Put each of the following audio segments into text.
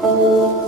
Música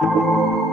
Música